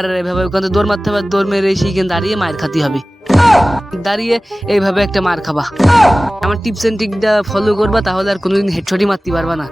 আর এভাবে ওখানে দৌড় মারতে হবে, দৌড় মেরে সেইখানে দাঁড়িয়ে মায়ের খাতে হবে। দাঁড়িয়ে এইভাবে একটা মার খাবা। আমার টিপস এন্ড ট্রিকটা ফলো করবা, তাহলে আর কোনোদিন হেডশটই মারতে পারবা না।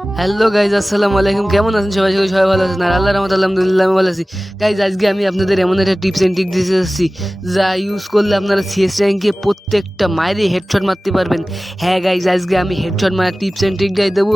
হ্যালো গাইজ আসসালামু আলাইকুম। কেমন আছেন সবাই? সবাই সবাই ভালো আছেন। আর আল্লাহ রহমত আলহামদুলিল্লাহ আমি ভালো আছি। গাইজ আজকে আমি আপনাদের এমন একটা টিপস এন্ড ট্রিক দিতে যাচ্ছি, যা ইউজ করলে আপনারা সিএস র্যাঙ্কে প্রত্যেকটা মায়েরই হেডশট মারতে পারবেন। হ্যাঁ গাইজ আজকে আমি হেডশট মারার টিপস এন্ড ট্রিকটাই দেবো।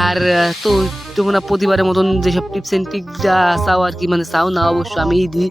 আর তো তোমরা প্রতিবারের মতন যেসব টিপস এন্ড ট্রিকটা চাও আর কি মানে চাও না অবশ্য আমিই দিই।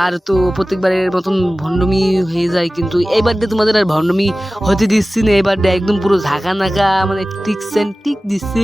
আর, তো প্রত্যেকবারের মতন ভণ্ডমি হয়ে যায়, কিন্তু এইবারটা তোমাদের আর ভণ্ডমি হতে দিচ্ছি না। এবারটা একদম পুরো ঝাঁকা নাকা মানে টিক্স অ্যান্ড টিক দিচ্ছি।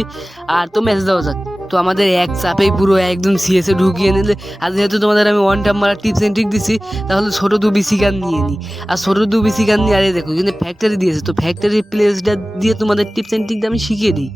আর তো মেসেজ দেওয়া যাক। তো আমাদের এক চাপেই পুরো একদম সিএসে ঢুকিয়ে নিলে। আর যেহেতু তোমাদের আমি ওয়ান টাইম মারা টিপস অ্যান্ড ট্রিক দিচ্ছি তাহলে ছোটো দু বিসি গান নিয়ে নিই আর ছোটো দু বিসি গান নিয়ে, আরে দেখো কিন্তু ফ্যাক্টরি দিয়েছে। তো ফ্যাক্টরি প্লেসটা দিয়ে তোমাদের টিপস অ্যান্ড আমি শিখিয়ে দিই।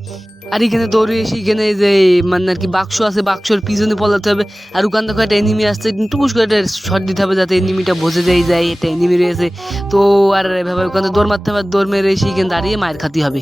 আর এখানে দৌড়ে এসে এখানে যে মানে আর কি বাক্স আছে, বাক্সর পিছনে পলাতে হবে। আর ওখান থেকে একটা এনিমি আসছে, টুকুস করে একটা শট দিতে হবে যাতে এনিমিটা বোঝে যায় যায়, একটা এনিমি রয়েছে। তো আর এভাবে ওখানে দৌড় মারতে হবে দৌড় মেরে এখানে দাঁড়িয়ে মায়ের খাতে হবে।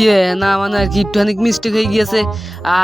ইয়ে না মানে আর কি, একটু অনেক মিস্টেক হয়ে গিয়েছে।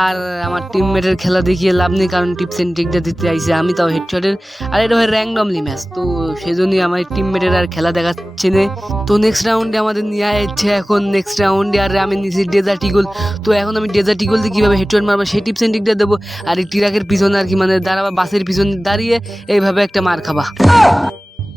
আর আমার টিমমেটের খেলা দেখিয়ে লাভ নেই, কারণ এন্ড ট্রিকটা দিতে আইছে আমি, তাও হেডশটের আর এটা হয় র্যান্ডমলি ম্যাচ তো সেই জন্যই আমার টিমমেটের আর খেলা দেখাচ্ছে না। তো নেক্সট রাউন্ডে আমাদের নিয়ে আসছে এখন নেক্সট রাউন্ডে আর আমি নিয়েছি ডেজার্ট ইগল তো এখন আমি ডেজার্ট ইগল দিয়ে কীভাবে হেডশট মারবো, সেই এন্ড ট্রিকটা দেবো। আর এই ট্রাকের পিছনে আর কি মানে দাঁড়াবা, বাসের পিছনে দাঁড়িয়ে এইভাবে একটা মার খাবা।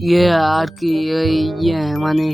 ইয়ে আর কি ওই ইয়ে মানে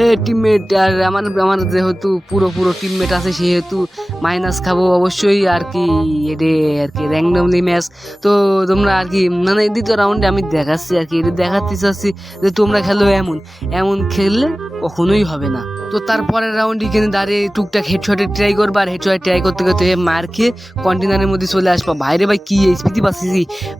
এ টিমমেট আর আমার আমার যেহেতু পুরো পুরো টিমমেট আছে, সেহেতু মাইনাস খাব অবশ্যই আর কি এটে আর কি র্যান্ডমলি ম্যাচ তো তোমরা আর কি মানে দ্বিতীয় রাউন্ডে আমি দেখাচ্ছি আর কি এটা দেখাতে চাচ্ছি যে তোমরা খেলো এমন এমন খেললে কখনোই হবে না। তো তারপরের রাউন্ড এখানে দাঁড়িয়ে টুকটাক হেডশটে ট্রাই করবা, আর হেডশটে ট্রাই করতে করতে মার খেয়ে কন্টেনারের মধ্যে চলে আসবা। ভাইরে ভাই, কি স্পিতি পাচ্ছি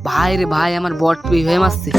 ভাই রে ভাই, আমার বট হয়ে মারছে।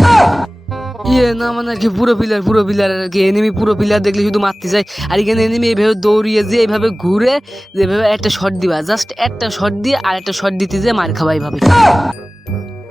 ইয়ে না মানে আর কি পুরো পিলার পুরো পিলার আর কি এনিমি পুরো পিলার দেখলে শুধু মারতে যায় আর এখানে এনিমি এইভাবে দৌড়িয়ে যে এইভাবে ঘুরে যেভাবে একটা শট দিবা। জাস্ট একটা শট দিয়ে আর একটা শট দিতে যে মার খাবা এইভাবে।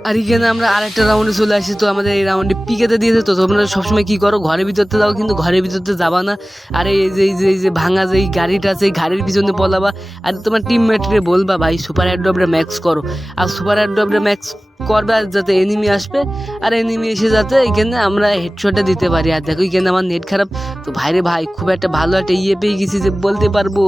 আর এখানে আমরা আরেকটা রাউন্ডে চলে আসি, তো আমাদের এই রাউন্ডে পিকেতে দিয়েছে, তো তোমরা সবসময় কি করো, ঘরের ভিতরতে যাও কিন্তু ঘরের ভিতরতে যাবা না। আর এই যে এই যে এই যে ভাঙা যে এই গাড়িটা আছে, এই গাড়ির পিছনে পলাবা। আর তোমার টিমমেটরে বলবা, ভাই সুপার অ্যাড্রপটা ম্যাক্স করো। আর সুপার অ্যাড্রপটা ম্যাক্স করবে আর যাতে এনিমি আসবে। আর এনিমি এসে যাতে এখানে আমরা হেডশটটা দিতে পারি। আর দেখো, এখানে আমার নেট খারাপ। তো ভাইরে ভাই, খুব একটা ভালো একটা ইয়ে পেয়ে গেছি যে বলতে পারব,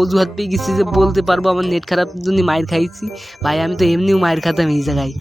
অজুহাত পেয়ে গেছি যে বলতে পারব। আমার নেট খারাপ জন্য মায়ের খাইছি। ভাই, আমি তো এমনিও মায়ের খাতাম এই জায়গায়।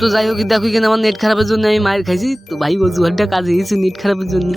তো যাই হোক, দেখো এখানে আমার নেট খারাপের জন্য আমি মায়ের খাইছি। তো ভাই অজুহাতটা কাজে এসেছে নেট খারাপের জন্য।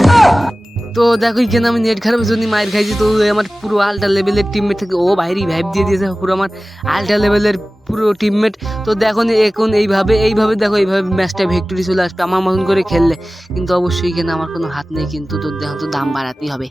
তো দেখো, এখানে আমি নেট খারাপের জন্য মায়ের খাইছি। তো আমার পুরো আলটা লেভেলের টিমমেট থেকে। ও বাইরেই ভাইব দিয়ে দিয়েছে, পুরো আমার আলটা লেভেলের পুরো টিমমেট তো দেখো এখন এইভাবে এইভাবে দেখো, এইভাবে ম্যাচটা ভিক্টোরি চলে আসবে আমার মতন করে খেললে। কিন্তু অবশ্যই এখানে আমার কোনো হাত নেই, কিন্তু তোর দেখো, তো দাম বাড়াতেই হবে।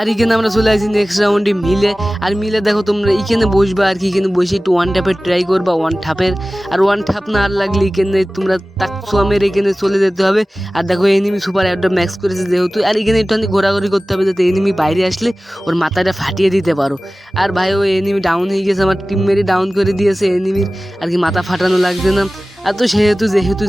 আর এখানে আমরা চলে আসি নেক্সট রাউন্ডে মিলে। আর মিলে দেখো তোমরা, এখানে বসবা আর কি, এখানে বসে একটু ওয়ান ট্যাপের ট্রাই করবা ওয়ান ঠাপের আর ওয়ান ঠাপ না আর লাগলে এখানে তোমরা তাকসোয়ামের এখানে চলে যেতে হবে। আর দেখো এনিমি সুপার অ্যাডটা ম্যাক্স করেছে যেহেতু। আর এখানে একটু ঘোরাঘুরি করতে হবে যাতে এনিমি বাইরে আসলে ওর মাথাটা ফাটিয়ে দিতে পারো। আর ভাই ওই এনিমি ডাউন হয়ে গেছে, আমার টিম মেরে ডাউন করে দিয়েছে এনিমির আর কি মাথা ফাটানো লাগছে না। আর তো সেহেতু, যেহেতু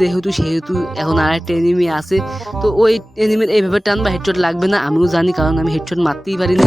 যেহেতু, সেহেতু এখন আর একটা এনিমি আছে। তো ওই এনিমির এইভাবে টানবা হেডশট লাগবে না, আমিও জানি, কারণ আমি হেডশট মারতেই পারি না।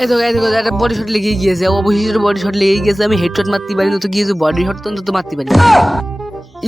এই দেখো এই দেখো, একটা বডি শট লেগে গিয়েছে। অবশেষে বডি শট লেগে গিয়েছে, আমি হেডশট মারতে পারি না, তো গিয়েছে বডি শট তো অন্তত মারতে পারি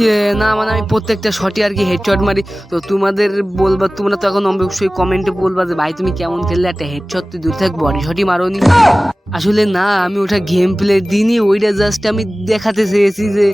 ইয়ে না মানে আমি প্রত্যেকটা শটে আর কি হেডশট মারি। তো তোমাদের বলবা, তোমরা তো এখন অবশ্যই কমেন্টে বলবা যে, ভাই, তুমি কেমন খেললে? একটা হেডশট তুই দূর থাক বডি শটই মারোনি। আসলে না, আমি ওটা গেম প্লে দিনই ওইটা জাস্ট আমি দেখাতে চেয়েছি যে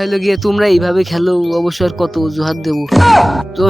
হলো গিয়ে তোমরা এইভাবে খেলো, অবশ্য আর কত অজুহাত দেবো। তো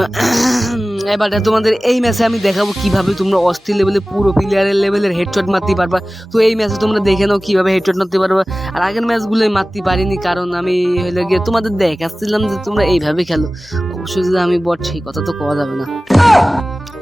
এবারে তোমাদের এই ম্যাচে আমি দেখাবো কীভাবে তোমরা অস্থির লেভেলে পুরো প্লেয়ারের লেভেলের হেডশট মারতে পারবা। তো এই ম্যাচে তোমরা দেখে নাও কীভাবে হেডশট মারতে পারবা। আর আগের ম্যাচগুলোই মারতে পারিনি, কারণ আমি হলো গিয়ে তোমাদের দেখাচ্ছিলাম যে তোমরা এইভাবে খেলো। অবশ্যই যদি আমি বট সেই কথা তো কওয়া যাবে না।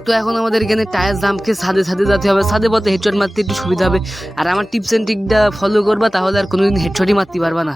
তো এখন আমাদের এখানে টায়ার জাম্পকে সাদে সাদে যেতে হবে। সাদে পথে হেডশট মারতে একটু সুবিধা হবে। আর আমার টিপস এন্ড ট্রিকটা ফলো করবা, তাহলে আর কোনোদিন হেডশটই মারতে পারবা না।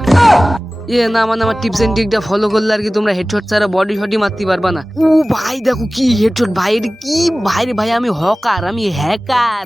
ইয়ে না মানে আমার টিপস এন্ড ট্রিকটা ফলো করলে আর কি তোমরা হেডশট ছাড়া বডি শটই মারতে পারবা না। ও ভাই, দেখো কি হেডশট ভাই, এটা কি? ভাই রে ভাই, আমি হকার আমি হ্যাকার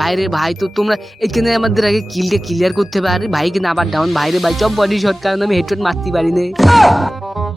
ভাইরে ভাই, তো তোমরা এখানে আমাদের আগে কিলটা ক্লিয়ার করতে হবে। ভাই কিন্তু আবার ডাউন ভাইরে ভাই সব বডি শট কারণ আমি হেডশট মারতে পারি না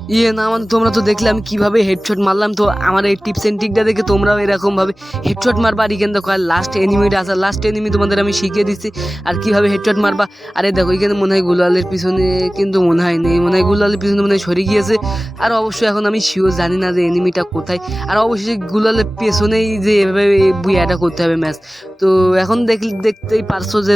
ইয়ে না মানে তোমরা তো দেখলে আমি কীভাবে হেডশট মারলাম, তো আমার এই টিপস এন্ড ট্রিকটা দেখে তোমরাও এরকম ভাবে হেডশট মারবা। আর এখানে দেখো, আর লাস্ট এনিমিটা আছে লাস্ট এনিমি তোমাদের আমি শিখিয়ে দিচ্ছি, আর কীভাবে হেডশট মারবা। আরে দেখো, এখানে মনে হয় গুলালের পিছনে কিন্তু মনে হয় নেই, মনে হয় গুলালের পিছনে মনে হয় সরে গিয়েছে। আর অবশ্যই এখন আমি শিওর জানি না যে এনিমিটা কোথায়। আর অবশ্যই গুলালের পেছনেই যে এভাবে বুয়াটা করতে হবে ম্যাচ। তো এখন দেখ দেখতেই পারছ যে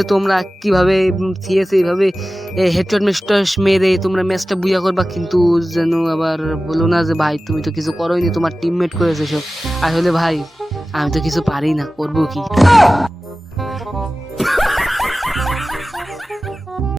তোমরা কীভাবে সিএস এইভাবে হেডশট মেস্টস মেরে তোমরা ম্যাচটা বুয়া করবা, কিন্তু যেন আবার বলো না যে, ভাই, তুমি তো কিছু করোইনি তোমার টিমমেট করেছে সব। আসলে ভাই, আমি তো কিছু পারি না, করব কি?